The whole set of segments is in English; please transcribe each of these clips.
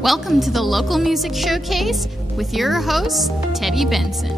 Welcome to the Local Music Showcase with your host, Teddy Benson.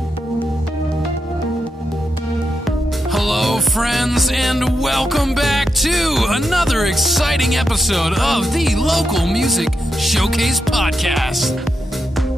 Hello, friends, and welcome back to another exciting episode of the Local Music Showcase Podcast.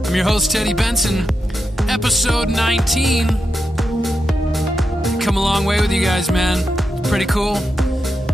I'm your host, Teddy Benson, episode 19. Come a long way with you guys, man. Pretty cool.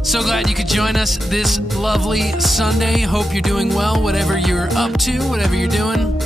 So glad you could join us this lovely Sunday. Hope you're doing well, whatever you're up to, whatever you're doing.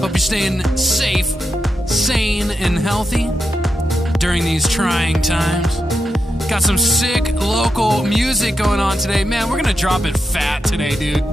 Hope you're staying safe, sane, and healthy during these trying times. Got some sick local music going on today. Man, we're gonna drop it fat today, dude.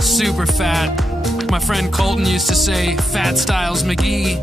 Super fat. My friend Colton used to say, Fat Styles McGee.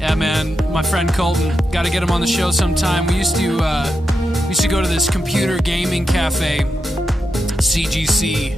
Yeah, man, my friend Colton. Got to get him on the show sometime. We used to uh, used to go to this computer gaming cafe, CGC.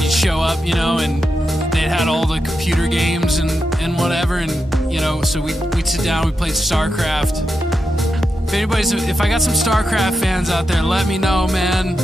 You'd show up, you know, and they had all the computer games and, and whatever, and you know, so we we'd sit down, we played StarCraft. If anybody's, if I got some StarCraft fans out there, let me know, man.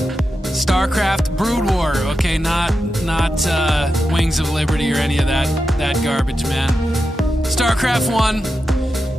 StarCraft Brood War, okay, not not uh, Wings of Liberty or any of that that garbage, man. StarCraft One,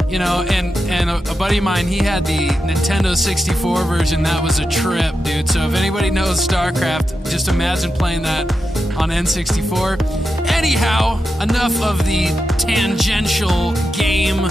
you know, and and a, a, buddy of mine, he had the Nintendo 64 version. That was a trip, dude. So if anybody knows StarCraft, just imagine playing that on N64. Anyhow, enough of the tangential game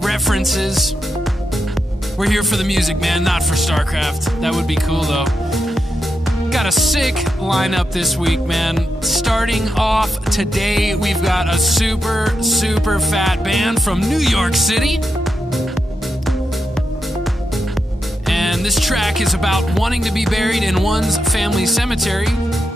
references. We're here for the music, man, not for StarCraft. That would be cool, though. Got a sick lineup this week, man. Starting off today, we've got a super, super fat band from New York City. And this track is about wanting to be buried in one's family cemetery.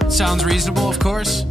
Sounds reasonable, of course.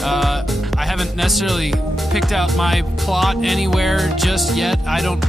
Uh, I haven't necessarily picked out my plot anywhere just yet. I don't.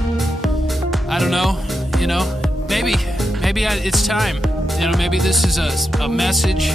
I don't know. You know, maybe, maybe I, it's time you know, maybe this is a, a message.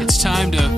It's time to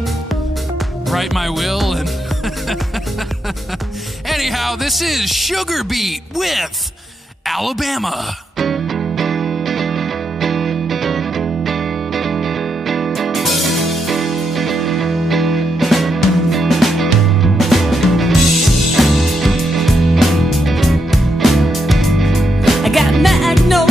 write my will. And anyhow, this is Sugar Beat with Alabama.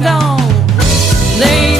When I'm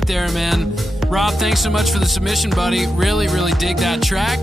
right there, man. Rob, thanks so much for the submission, buddy. Really, really dig that track.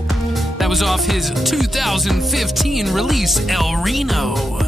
That was off his 2015 release, El Reno.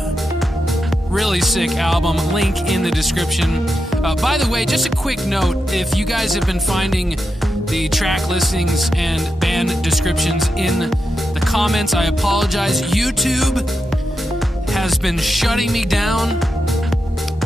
Really sick album. Link in the description. Uh, by the way, just a quick note if you guys have been finding the track listings and band descriptions in the comments, I apologize. YouTube has been shutting me down.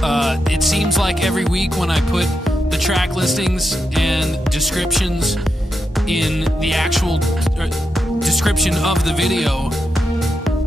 Uh, it seems like every week when I put the track listings and descriptions in the actual uh, description of the video,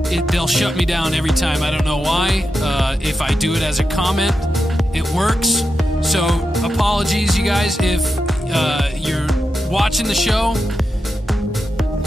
it, they'll shut me down every time. I don't know why. Uh, if I do it as a comment, it works. So apologies, you guys, if uh, you're watching the show.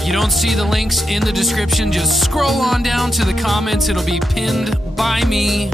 You don't see the links in the description. Just scroll on down to the comments. It'll be pinned by me.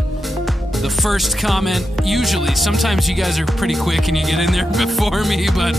The first comment, usually. Sometimes you guys are pretty quick and you get in there before me, but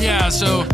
yeah, so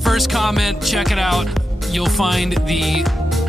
first comment, check it out. You'll find the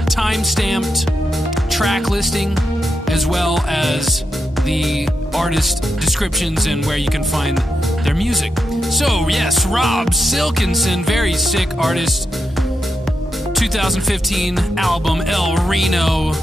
time stamped track listing as well as the artist descriptions and where you can find their music. So, yes, Rob Silkinson, very sick artist. 2015 album El Reno.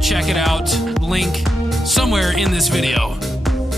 Check it out. Link somewhere in this video.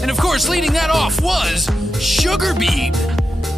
And of course, leading that off was Sugar Beat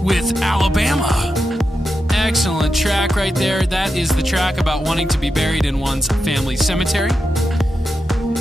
with Alabama. Excellent track right there. That is the track about wanting to be buried in one's family cemetery.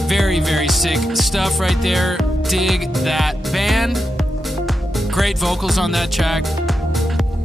Very, very sick stuff right there. Dig that band. Great vocals on that track.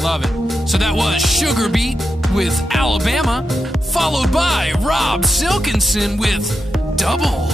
Love it. So that was Sugar Beat with Alabama, followed by Rob Silkinson with Double.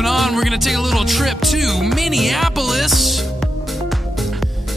Moving on, we're going to take a little trip to Minneapolis.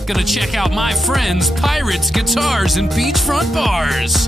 Gonna check out my friends Pirates Guitars and Beachfront Bars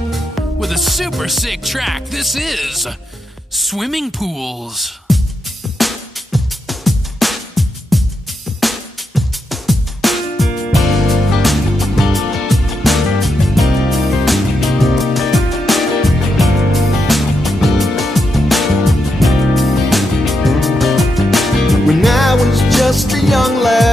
with a super sick track. This is Swimming Pools.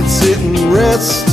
they'd sit and rest.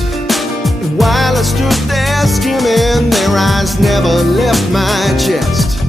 And while I stood there skimming, their eyes never left my chest.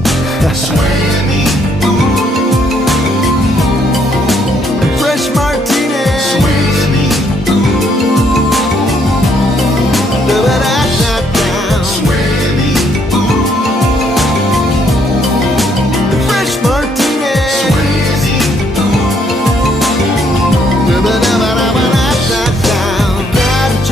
I swear.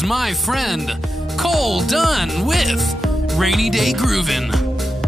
Was my friend Cole Dunn with Rainy Day Groovin'.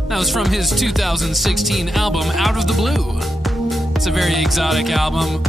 That was from his 2016 album Out of the Blue. It's a very exotic album.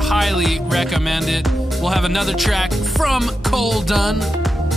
Highly recommend it. We'll have another track from Cole Dunn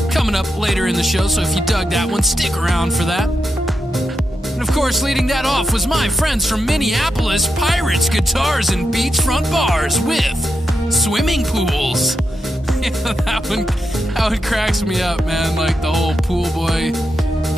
coming up later in the show, so if you dug that one, stick around for that. And of course, leading that off was my friends from Minneapolis, Pirates, Guitars, and Beachfront Bars with swimming pools. that one, that one cracks me up, man. Like the whole pool boy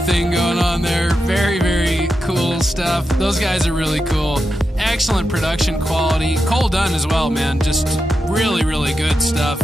thing going on there. Very, very cool stuff. Those guys are really cool. Excellent production quality. Cole Dunn as well, man. Just really, really good stuff.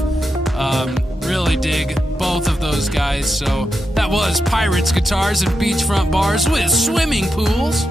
Um, really dig both of those guys. So that was Pirates, Guitars, and Beachfront Bars with swimming pools.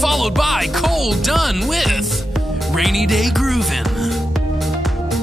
Followed by Cole Dunn with Rainy Day Groovin'.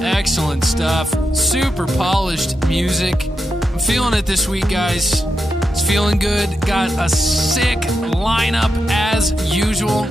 Excellent stuff. Super polished music. I'm feeling it this week, guys. It's feeling good. Got a sick lineup as usual.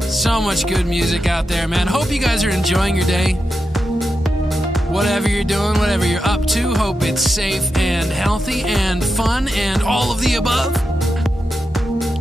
So much good music out there, man. Hope you guys are enjoying your day. Whatever you're doing, whatever you're up to, hope it's safe and healthy and fun and all of the above.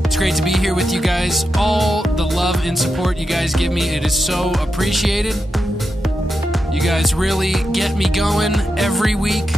It's great to be here with you guys. All the love and support you guys give me, it is so appreciated. You guys really get me going every week.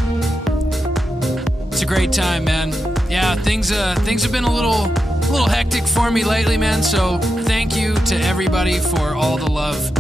It's a great time, man. Yeah, things uh things have been a little a little hectic for me lately, man. So thank you to everybody for all the love.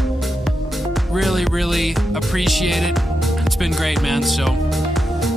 Really, really appreciate it. It's been great, man. So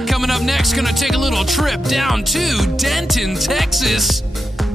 coming up next, gonna take a little trip down to Denton, Texas.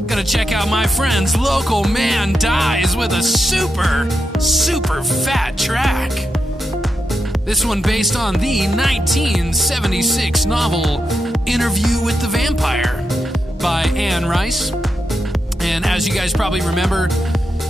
Gonna check out my friends Local Man Dies with a super, super fat track. This one based on the 1976 novel Interview with the Vampire by Anne Rice. And as you guys probably remember,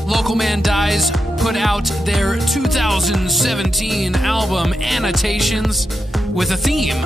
Local Man Dies put out their 2017 album Annotations with a theme.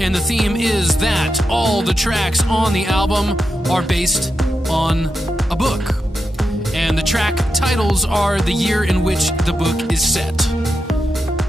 And the theme is that all the tracks on the album are based on a book. And the track titles are the year in which the book is set.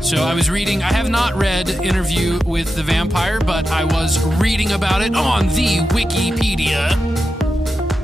So I was reading, I have not read Interview with the Vampire, but I was reading about it on the Wikipedia.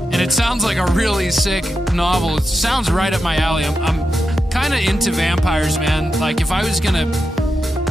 And it sounds like a really sick novel. It sounds right up my alley. I'm, I'm kind of into vampires, man. Like, if I was gonna,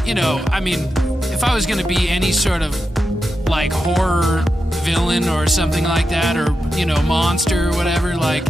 you know, I mean, if I was gonna be any sort of like horror villain or something like that, or, you know, monster or whatever, like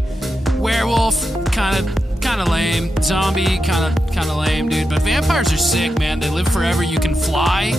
werewolf, kind of kind of lame. Zombie, kind of kind of lame, dude. But vampires are sick, man. They live forever. You can fly.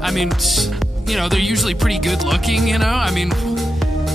I mean, you know, they're usually pretty good looking. You know, I mean,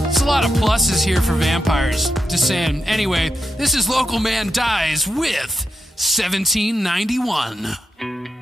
it's a lot of pluses here for vampires. Just saying. Anyway, this is Local Man Dies with 1791.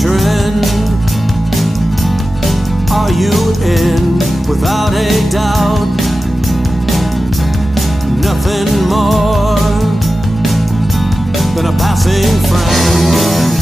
trend? Are you in without a doubt? Nothing more than a passing friend.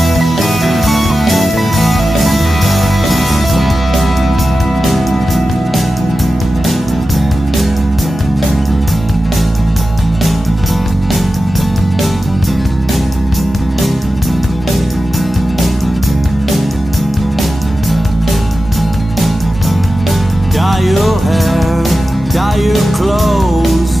Dye your clothes,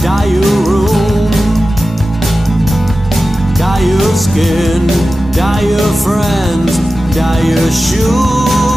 dye your room, dye your skin, dye your friends, dye your shoes,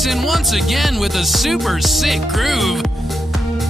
Silkinson once again with a super sick groove.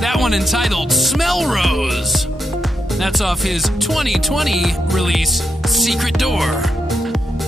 That one entitled Smell Rose. That's off his 2020 release, Secret Door.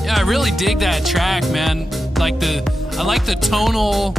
Yeah, I really dig that track, man. Like the, I like the tonal,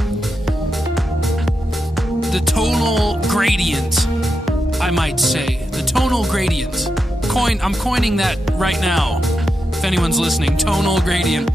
the tonal gradient. I might say the tonal gradient. Coin. I'm coining that right now. If anyone's listening, tonal gradient.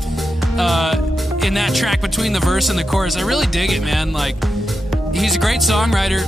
Uh, in that track between the verse and the chorus, I really dig it, man. Like, he's a great songwriter.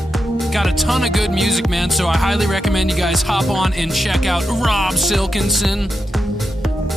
Got a ton of good music, man. So I highly recommend you guys hop on and check out Rob Silkinson.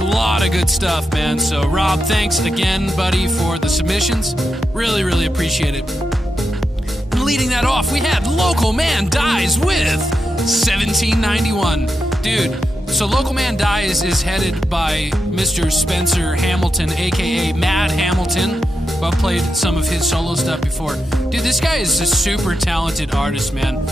A lot of good stuff, man. So, Rob, thanks again, buddy, for the submissions. Really, really appreciate it. And leading that off, we had Local Man Dies with 1791. Dude, so Local Man Dies is headed by Mr. Spencer Hamilton, aka Mad Hamilton. I've played some of his solo stuff before. Dude, this guy is a super talented artist, man.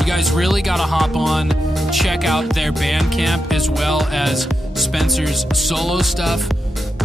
You guys really gotta hop on, check out their Bandcamp as well as Spencer's solo stuff.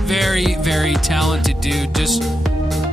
Very, very talented dude. Just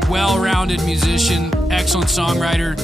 well rounded musician, excellent songwriter,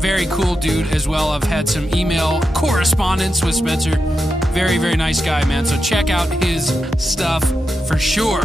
very cool dude as well. I've had some email correspondence with Spencer. Very, very nice guy, man. So check out his stuff for sure.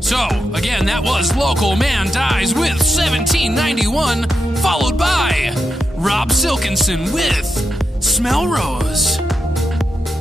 So, again, that was Local Man Dies with 1791, followed by Rob Silkinson with Smell Rose.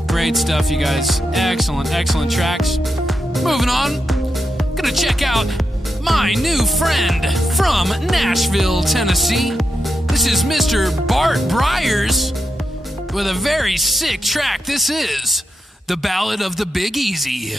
Great stuff, you guys. Excellent, excellent tracks. Moving on, gonna check out my new friend from Nashville, Tennessee. This is Mr. Bart Briers with a very sick track. This is The Ballad of the Big Easy.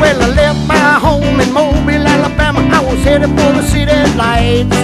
Well, I left my home in Mobile, Alabama. I was headed for the city lights.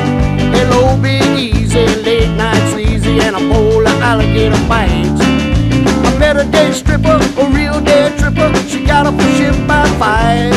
Hello, Big Easy, late night sleazy, and a bowl of alligator bites. Met a day stripper, a real dead tripper. She got off the ship by five.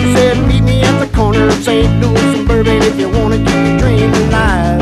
She said, Meet me at the corner of St. Louis and Bourbon if you wanna keep your dream alive.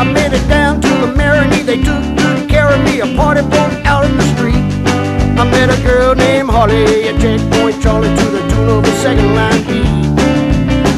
I made it down to the Marigny. They took good care of me. A party boat out in the street. I met a girl named Holly at Checkpoint Charlie to the tune of a second line beat.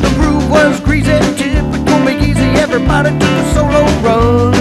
The groove was greasy, typical Easy. Everybody took a solo run.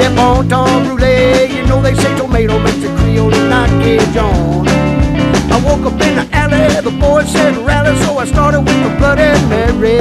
Le bon temps roulé, you know they say tomato not get on. I woke up in the alley, the boys said rally, so I started with the Bloody Mary.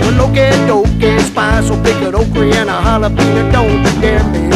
Well, loke, doke, spice, so pick an okra and a jalapeno, don't you dare me.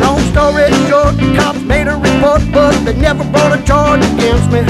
Long story short, the cops made a report, but they never brought a charge against me.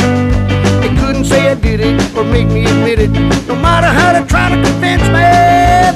They couldn't say I did it or make me admit it, no matter how they try to convince me.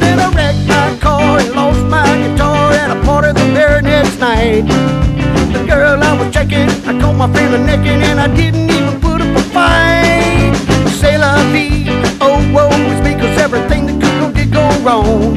Then I wrecked my car and lost my guitar at a party the very next night. The girl I was checking, I caught my feeling necking, and I didn't even put up a fight. Say la vie, oh woe was me, cause everything that could go did go wrong.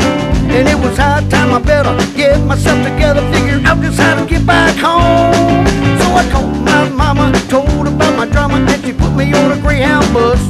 And it was high time I better get myself together, figure out just how to get back home. So I called my mama, told about my drama, and she put me on a Greyhound bus.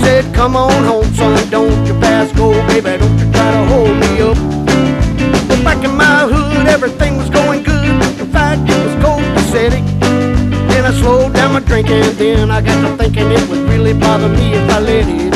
Said, Come on home, son, don't you pass go, baby, don't you try to hold me up. But back in my hood, everything was I slowed down my drinking, then I got to thinking it would really bother me if I let it.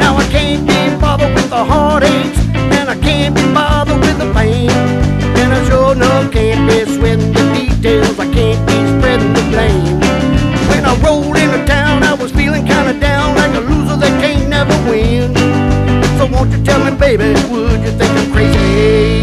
Now I can't be bothered with the heartaches, and I can't be bothered with the pain. And I sure enough can't be sweating the details, I can't be spreading the blame. When I rolled into town, I was feeling kinda down, like a loser that can't never win. So won't you tell me, baby, would you think I'm crazy?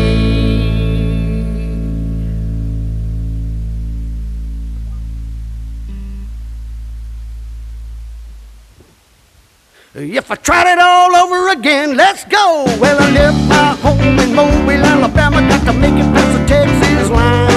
If I tried it all over again, let's go. Well, I left my home in Mobile, Alabama, got to make it past the Texas line.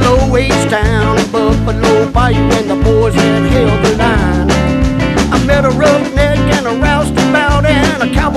LOH town in Buffalo Bayou, and the boys had held the line. I met a roughneck and a roustabout and a cowboy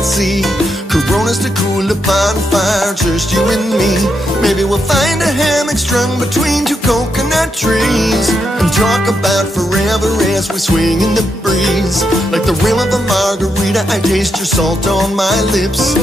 Coronas to cool the bonfire, just you and me. Maybe we'll find a hammock strung between two coconut trees and talk about forever as we swing in the breeze. Like the rim of a margarita, I taste your salt on my lips.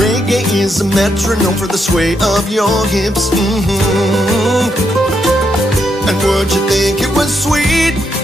Reggae is a metronome for the sway of your hips. hmm And would you think it was sweet?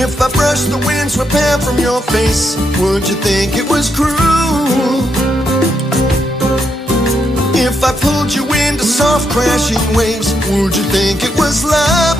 If I brushed the winds repair from your face, would you think it was cruel? If I pulled you into soft crashing waves, would you think it was love?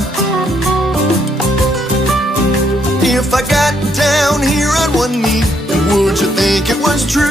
If I got down here on one knee, would you think it was true?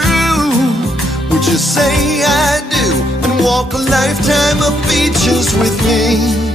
Would you say I do and walk a lifetime of beaches with me?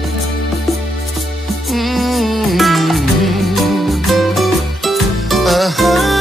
I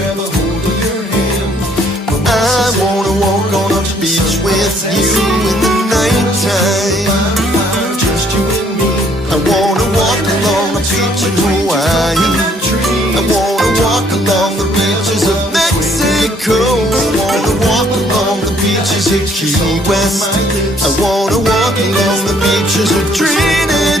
walk along the beaches of Mexico. I wanna walk along the beaches of Key West. I wanna walk along the beaches of Trinidad.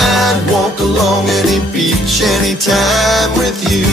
I'd walk along any beach anytime with you.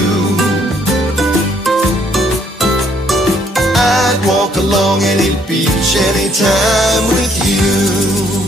I'd walk along any beach anytime with you.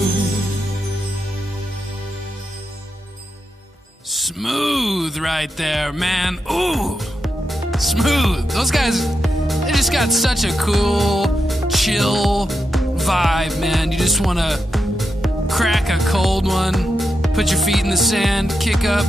Right there, man. Ooh, smooth. Those guys, they just got such a cool, chill vibe, man. You just want to crack a cold one, put your feet in the sand, kick up,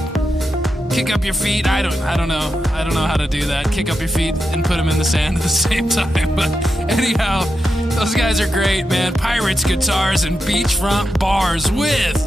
kick up your feet. I don't, I don't know, I don't know how to do that. Kick up your feet and put them in the sand at the same time. But anyhow, those guys are great, man. Pirates, guitars, and beachfront bars with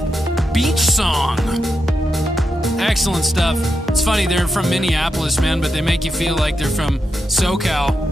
Beach Song. Excellent stuff. It's funny, they're from Minneapolis, man, but they make you feel like they're from SoCal.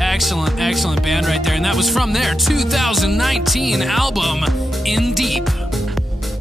Excellent, excellent band right there. And that was from their 2019 album, In Deep.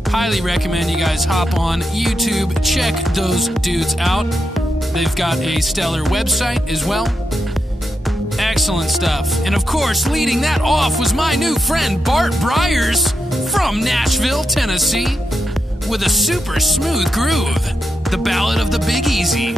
Highly recommend you guys hop on YouTube, check those dudes out. They've got a stellar website as well. Excellent stuff. And of course, leading that off was my new friend Bart Briers from Nashville, Tennessee, with a super smooth groove. The Ballad of the Big Easy.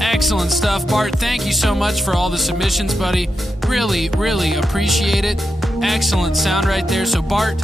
Excellent stuff, Bart. Thank you so much for all the submissions, buddy. Really, really appreciate it. Excellent sound right there. So, Bart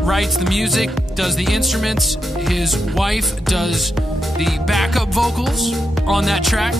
writes the music, does the instruments. His wife does the backup vocals on that track.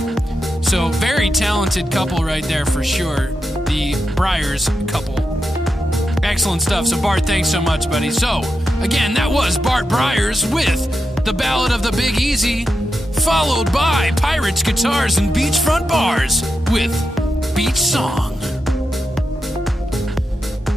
So, very talented couple right there for sure. The Briers couple. Excellent stuff. So, Bart, thanks so much, buddy. So, again, that was Bart Briers with The Ballad of the Big Easy, followed by Pirates, Guitars, and Beachfront Bars with Beach Song.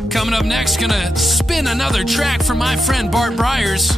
Coming up next, gonna spin another track from my friend Bart Briers.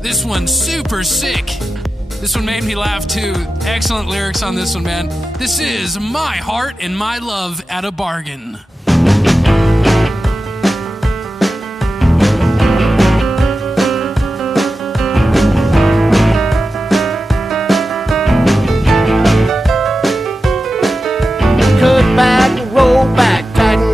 This one's super sick. This one made me laugh too. Excellent lyrics on this one, man. This is My Heart and My Love at a Bargain.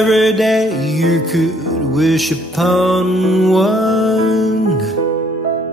Every day you could wish upon one.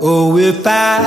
Oh, if I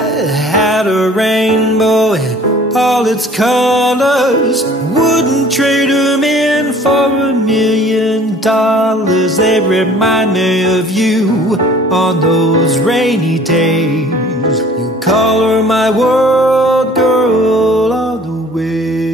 had a rainbow and all its colors, wouldn't trade them in for a million dollars. They remind me of you on those rainy days. You color my world, girl, all the way.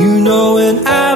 You know, and I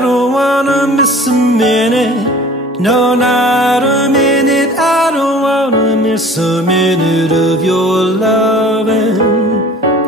miss a minute. No, not a minute. I don't wanna miss a minute of your loving.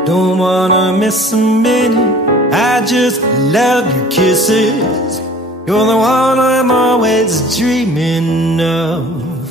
Don't wanna miss a minute. I just love your kisses. You're the one I'm always dreaming of.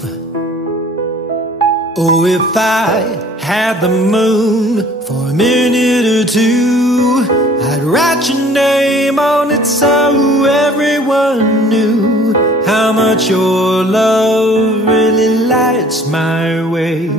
Oh, if I had the moon for a minute or two, I'd write your name on it so everyone knew how much your love really lights my way.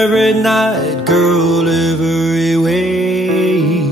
Every night, girl, every way.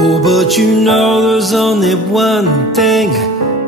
Oh, but you know there's only one thing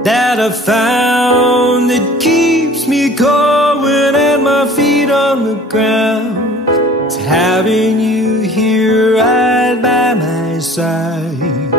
that I found that keeps me going and my feet on the ground. It's having you here right by my side.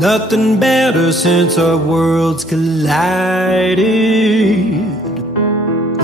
Nothing better since our worlds collided.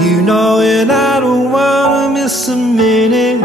You know, and I don't wanna miss a minute.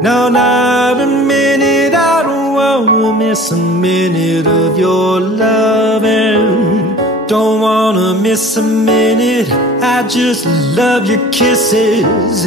No, not a minute. I don't wanna miss a minute of your loving. Don't wanna miss a minute. I just love your kisses.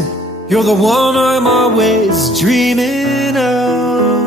You're the one I'm always dreaming of.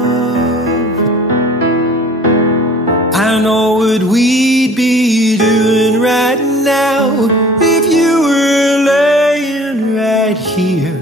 I know what we'd be doing right now if you were laying right here.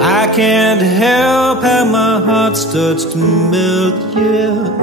I can't help how my heart starts to melt, yeah,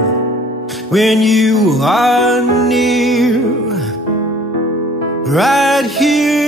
when you are near, right here.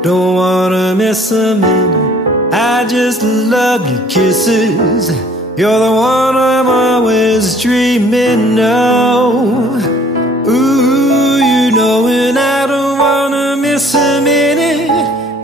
Don't wanna miss a minute. I just love your kisses. You're the one I'm always dreaming of. Ooh, you know, and I don't wanna miss a minute.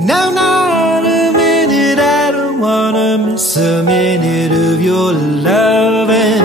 No, not a minute. I don't wanna miss a minute of your loving.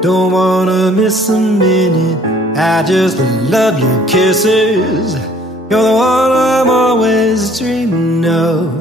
Don't wanna miss a minute. I just love your kisses. You're the one I'm always dreaming of.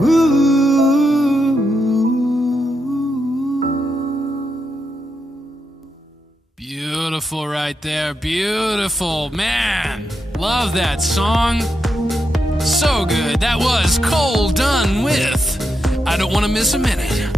Ooh. Beautiful right there. Beautiful. Man, love that song. So good. That was Cole Dunn with I Don't Want to Miss a Minute.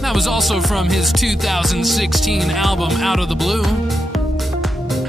That was also from his 2016 album Out of the Blue.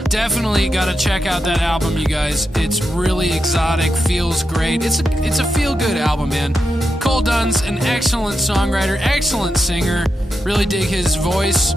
Definitely got to check out that album, you guys. It's really exotic, feels great. It's a it's a feel good album, man. Cole Dunn's an excellent songwriter, excellent singer. Really dig his voice.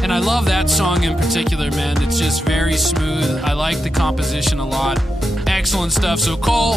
And I love that song in particular, man. It's just very smooth. I like the composition a lot. Excellent stuff. So, Cole,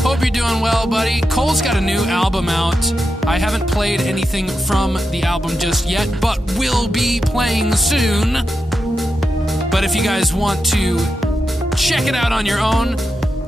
hope you're doing well, buddy. Cole's got a new album out. I haven't played anything from the album just yet, but will be playing soon. But if you guys want to check it out on your own,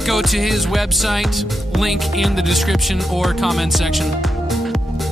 go to his website, link in the description or comment section,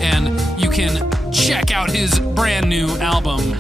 and you can check out his brand new album.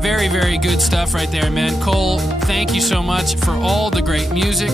Very, very good stuff right there, man. Cole, thank you so much for all the great music.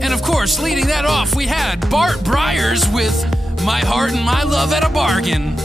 And of course, leading that off, we had Bart Briers with My Heart and My Love at a Bargain.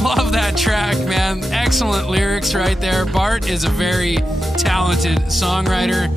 Love that track, man. Excellent lyrics right there. Bart is a very talented songwriter,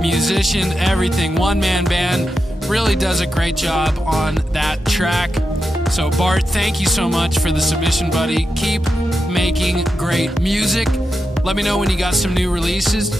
musician, everything. One man band. Really does a great job on that track. So, Bart, thank you so much for the submission, buddy. Keep making great music. Let me know when you got some new releases.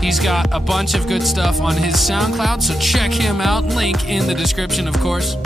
He's got a bunch of good stuff on his SoundCloud, so check him out. Link in the description, of course.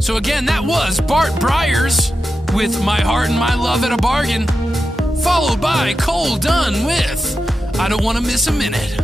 So, again, that was Bart Briers with My Heart and My Love at a Bargain, followed by Cole Dunn with I Don't Want to Miss a Minute.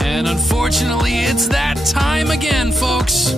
And unfortunately, it's that time again, folks.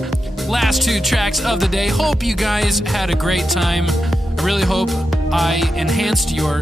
Last two tracks of the day. Hope you guys had a great time. I really hope I enhanced your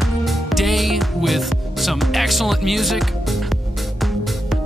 day with some excellent music.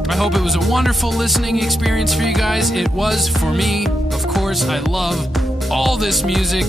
I hope it was a wonderful listening experience for you guys. It was for me. Of course, I love all this music.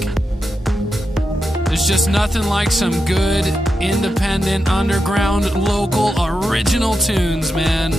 There's just nothing like some good, independent, underground, local, original tunes, man.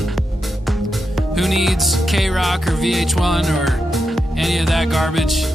Who needs K Rock or VH1 or any of that garbage?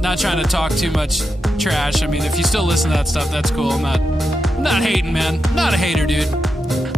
Not trying to talk too much trash. I mean, if you still listen to that stuff, that's cool. I'm not, I'm not hating, man. Not a hater, dude.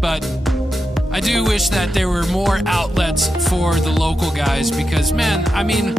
But I do wish that there were more outlets for the local guys because, man, I mean,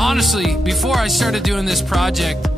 honestly, before I started doing this project,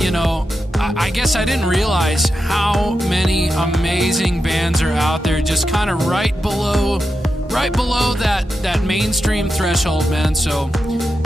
you know, I, I guess I didn't realize how many amazing bands are out there just kind of right below right below that that mainstream threshold man. So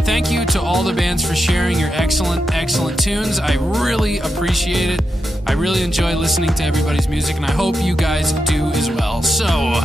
thank you to all the bands for sharing your excellent excellent tunes. I really appreciate it. I really enjoy listening to everybody's music and i hope you guys do as well. So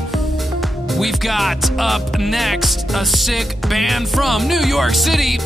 we've got up next a sick band from new york city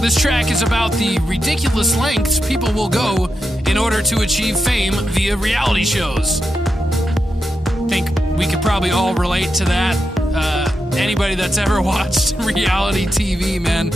this track is about the ridiculous lengths people will go in order to achieve fame via reality shows. I think we could probably all relate to that. Uh, anybody that's ever watched reality TV, man,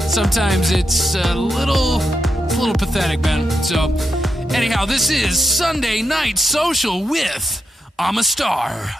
sometimes it's a little, it's a little pathetic, man. So, anyhow, this is Sunday Night Social with I'm a Star.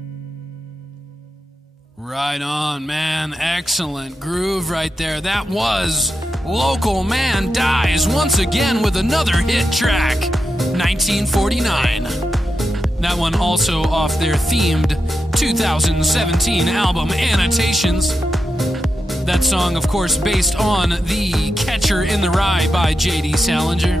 Course, based on The Catcher in the Rye by J.D. Salinger.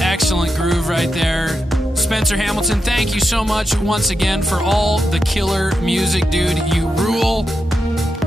Excellent groove right there. Spencer Hamilton, thank you so much once again for all the killer music, dude. You rule.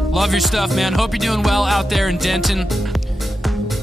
Love your stuff, man. Hope you're doing well out there in Denton.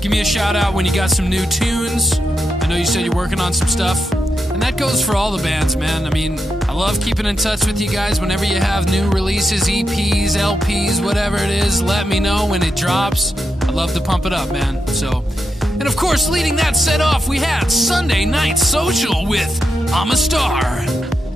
Give me a shout out when you got some new tunes. I know you said you're working on some stuff. And that goes for all the bands, man. I mean, love keeping in touch with you guys whenever you have new releases, EPs, LPs, whatever it is. Let me know when it drops. I love to pump it up, man. So, and of course, leading that set off, we had Sunday Night Social with I'm a Star.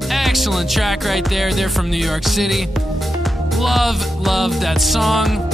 Excellent track right there. They're from New York City. Love, love that song.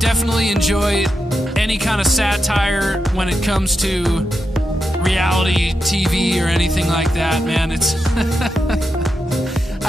Definitely enjoy any kind of satire when it comes to reality TV or anything like that, man. It's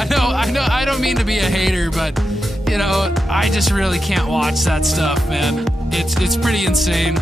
I know, I know, I don't mean to be a hater, but you know, I just really can't watch that stuff, man. It's it's pretty insane,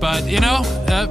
but you know, uh,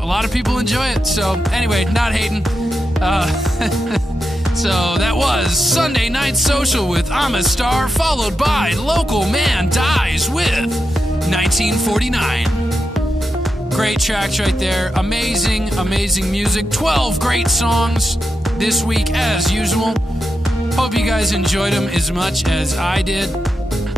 a lot of people enjoy it. So anyway, not hating. Uh, so that was Sunday Night Social with I'm a Star, followed by Local Man Dies with 1949. Great tracks right there. Amazing, amazing music. 12 great songs this week, as usual. Hope you guys enjoyed them as much as I did.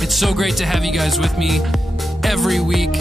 It's so great to have you guys with me every week.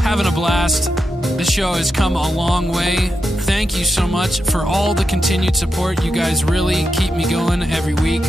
Having a blast. The show has come a long way. Thank you so much for all the continued support. You guys really keep me going every week.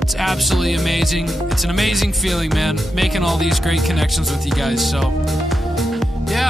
It's absolutely amazing. It's an amazing feeling, man, making all these great connections with you guys. So,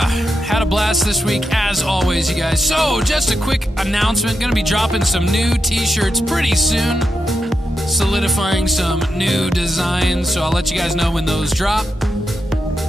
yeah, had a blast this week as always, you guys. So, just a quick announcement gonna be dropping some new t shirts pretty soon, solidifying some new designs. So, I'll let you guys know when those drop.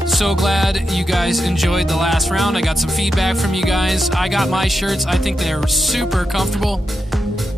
So glad you guys enjoyed the last round. I got some feedback from you guys. I got my shirts, I think they're super comfortable,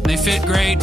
they fit great.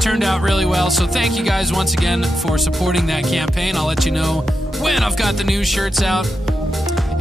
Turned out really well, so thank you guys once again for supporting that campaign. I'll let you know when I've got the new shirts out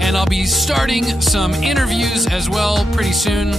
and I'll be starting some interviews as well pretty soon.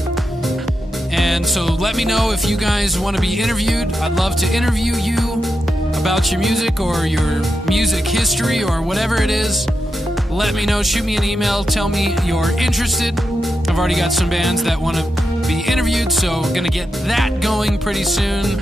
And so let me know if you guys want to be interviewed. I'd love to interview you about your music or your music history or whatever it is. Let me know. Shoot me an email. Tell me you're interested. I've already got some bands that want to be interviewed, so gonna get that going pretty soon.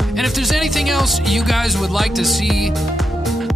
And if there's anything else you guys would like to see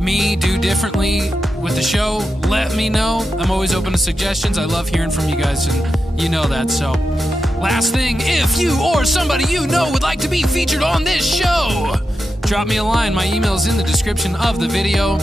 me do differently with the show, let me know. I'm always open to suggestions. I love hearing from you guys, and you know that. So, last thing, if you or somebody you know would like to be featured on this show, drop me a line. My email is in the description of the video.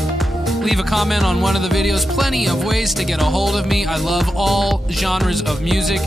Leave a comment on one of the videos. Plenty of ways to get a hold of me. I love all genres of music.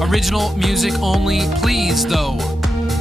Original music only, please, though.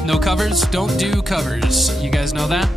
No covers, don't do covers. You guys know that?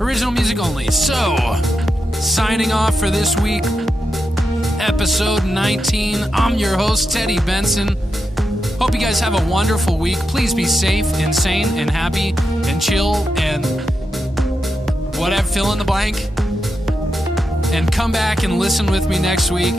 Original music only. So, signing off for this week, episode 19. I'm your host, Teddy Benson. Hope you guys have a wonderful week. Please be safe and sane and happy and chill and whatever, fill in the blank. And come back and listen with me next week.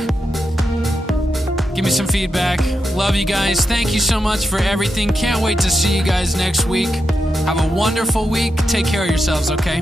Give me some feedback. Love you guys. Thank you so much for everything. Can't wait to see you guys next week. Have a wonderful week. Take care of yourselves, okay?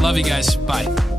Love you guys. Bye.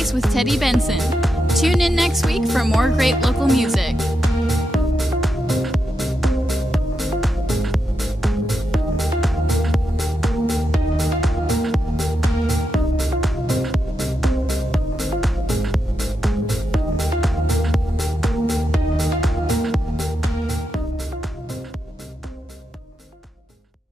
With Teddy Benson. Tune in next week for more great local music.